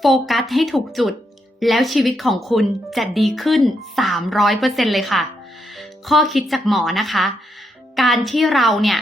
โฟกัสให้ถูกจุด แล้วชีวิตของคุณจะดีขึ้น 300%เลยค่ะ ข้อคิดจากหมอนะคะ การที่เราเนี่ย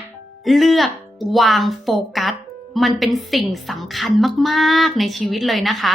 เลือกวางโฟกัส มันเป็นสิ่งสำคัญมากๆในชีวิตเลยนะคะ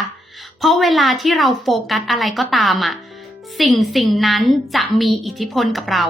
เพราะเวลาที่เราโฟกัสอะไรก็ตามอะสิ่งสิ่งนั้นจะมีอิทธิพลกับเรา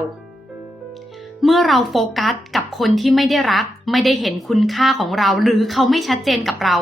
เมื่อเราโฟกัสกับคนที่ไม่ได้รัก ไม่ได้เห็นคุณค่าของเรา หรือเขาไม่ชัดเจนกับเรา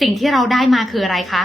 สิ่งที่เราได้มาคืออะไรคะ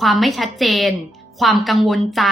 ความไม่ชัดเจน ความกังวลใจ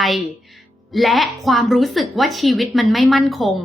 และความรู้สึกว่าชีวิตมันไม่มั่นคง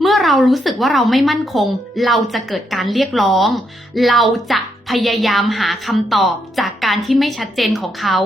เมื่อเรารู้สึกว่าเราไม่มั่นคง เราจะเกิดการเรียกร้อง เราจะพยายามหาคำตอบจากการที่ไม่ชัดเจนของเขา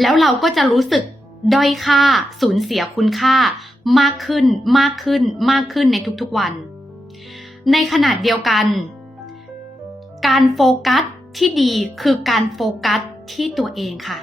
แล้วเราก็จะรู้สึกด้อยค่า สูญเสียคุณค่า มากขึ้นมากขึ้นมากขึ้นในทุกๆวัน ในขนาดเดียวกัน การโฟกัสที่ดีคือการโฟกัสที่ตัวเองค่ะ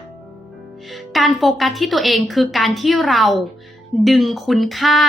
การโฟกัสที่ตัวเองคือการที่เราดึงคุณค่า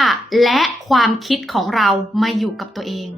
และความคิดของเรามาอยู่กับตัวเอง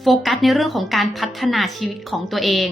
โฟกัสในเรื่องของการพัฒนาชีวิตของตัวเอง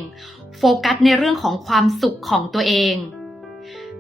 โฟกัสในเรื่องของความสุขของตัวเอง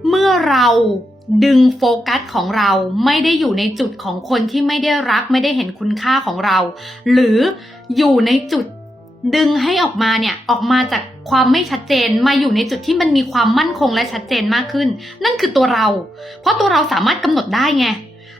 เมื่อเรา ดึงโฟกัสของเราไม่ได้อยู่ในจุดของคนที่ไม่ได้รักไม่ได้เห็นคุณค่าของเรา หรืออยู่ในจุดดึงให้ออกมาเนี่ยออกมาจากความไม่ชัดเจนมาอยู่ในจุดที่มันมีความมั่นคงและชัดเจนมากขึ้น นั่นคือตัวเรา เพราะตัวเราสามารถกำหนดได้ไง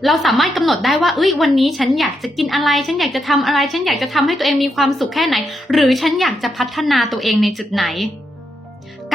เราสามารถกำหนดได้ว่าเอ้ยวันนี้ฉันอยากจะกินอะไร ฉันอยากจะทำอะไร ฉันอยากจะทำให้ตัวเองมีความสุขแค่ไหน หรือฉันอยากจะพัฒนาตัวเองในจุดไหน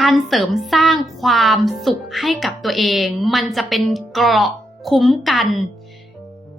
การเสริมสร้างความสุขให้กับตัวเอง มันจะเป็นเกราะคุ้มกัน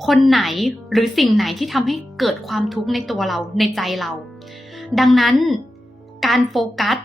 คนไหนหรือสิ่งไหนที่ทำให้เกิดความทุกข์ในตัวเราในใจเรา ดังนั้นการโฟกัส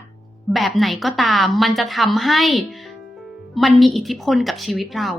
แบบไหนก็ตาม มันจะทำให้มันมีอิทธิพลกับชีวิตเรา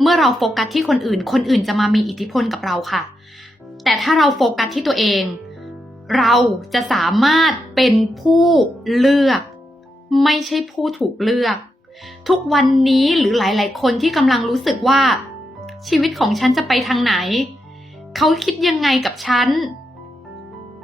เมื่อเราโฟกัสที่คนอื่น คนอื่นจะมามีอิทธิพลกับเราค่ะ แต่ถ้าเราโฟกัสที่ตัวเอง เราจะสามารถเป็นผู้เลือก ไม่ใช่ผู้ถูกเลือก ทุกวันนี้หรือหลาย ๆ คนที่กำลังรู้สึกว่า ชีวิตของฉันจะไปทางไหน เขาคิดยังไงกับฉัน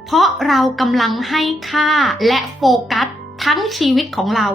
เพราะเรากำลังให้ค่าและโฟกัสทั้งชีวิตของเรา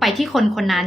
ไปที่คนคนนั้น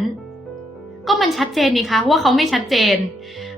ก็มันชัดเจนนี่คะว่าเขาไม่ชัดเจน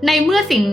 ในเมื่อสิ่ง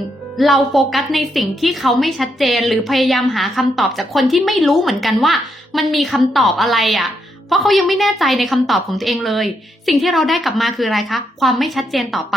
เราโฟกัสในสิ่งที่เขาไม่ชัดเจน หรือพยายามหาคำตอบจากคนที่ไม่รู้เหมือนกันว่า มันมีคำตอบอะไรอะ่ะ เพราะเขายังไม่แน่ใจในคำตอบของตัวเองเลย สิ่งที่เราได้กลับมาคืออะไรคะ ความไม่ชัดเจนต่อไป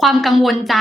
ความกังวลใจ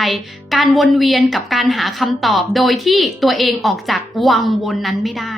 การวนเวียนกับการหาคำตอบ โดยที่ตัวเองออกจากวังวนนั้นไม่ได้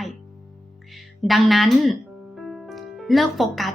ดังนั้น เลิกโฟกัส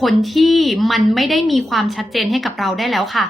คนที่มันไม่ได้มีความชัดเจนให้กับเราได้แล้วค่ะ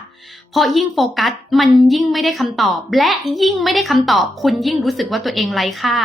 เพราะยิ่งโฟกัสมันยิ่งไม่ได้คำตอบ และยิ่งไม่ได้คำตอบ คุณยิ่งรู้สึกว่าตัวเองไร้ค่า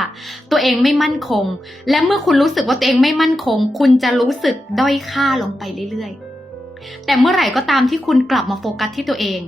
ตัวเองไม่มั่นคง และเมื่อคุณรู้สึกว่าตัวเองไม่มั่นคง คุณจะรู้สึกด้อยค่าลงไปเรื่อยๆ แต่เมื่อไหร่ก็ตามที่คุณกลับมาโฟกัสที่ตัวเอง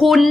คุณ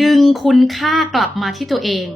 ดึงคุณค่ากลับมาที่ตัวเอง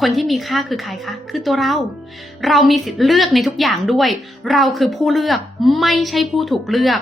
คนที่มีค่าคือใครคะ คือตัวเรา เรามีสิทธิ์เลือกในทุกอย่างด้วย เราคือผู้เลือกไม่ใช่ผู้ถูกเลือก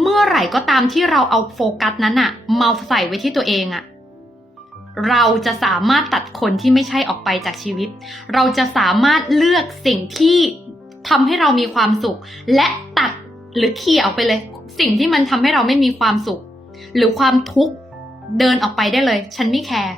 เมื่อไหร่ก็ตามที่เราเอาโฟกัสนั้นอะมาใส่ไว้ที่ตัวเองอะเราจะสามารถตัดคนที่ไม่ใช่ออกไปจากชีวิต เราจะสามารถเลือกสิ่งที่ทำให้เรามีความสุข และตัดหรือเขี่ยออกไปเลย สิ่งที่มันทำให้เราไม่มีความสุข หรือความทุกข์เดินออกไปได้เลย ฉันไม่แคร์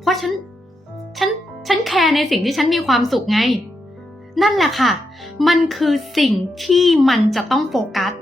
เพราะฉันฉัน ฉันแคร์ในสิ่งที่ฉันมีความสุขไง นั่นแหละค่ะ มันคือสิ่งที่มันจะต้องโฟกัส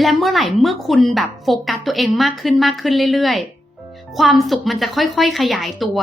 และเมื่อไหร่เมื่อคุณแบบโฟกัสตัวเองมากขึ้นมากขึ้นเรื่อยๆ ความสุขมันจะค่อยๆ ขยายตัว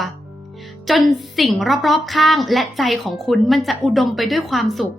จนสิ่งรอบๆข้างและใจของคุณมันจะอุดมไปด้วยความสุข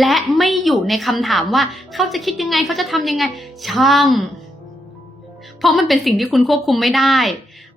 และไม่อยู่ในคำถามว่าเขาจะคิดยังไงเขาจะทำยังไง ช่าง เพราะมันเป็นสิ่งที่คุณควบคุมไม่ได้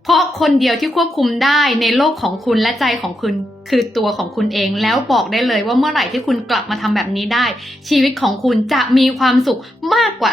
เพราะคนเดียวที่ควบคุมได้ในโลกของคุณและใจของคุณ คือตัวของคุณเองแล้วบอกได้เลยว่าเมื่อไหร่ที่คุณกลับมาทำแบบนี้ได้ ชีวิตของคุณจะมีความสุขมากกว่า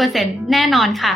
300%แน่นอนค่ะ